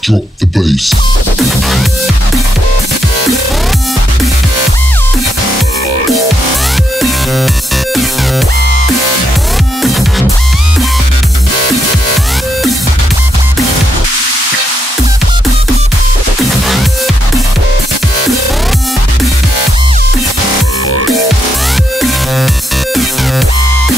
Drop the bass.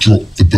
Drop the.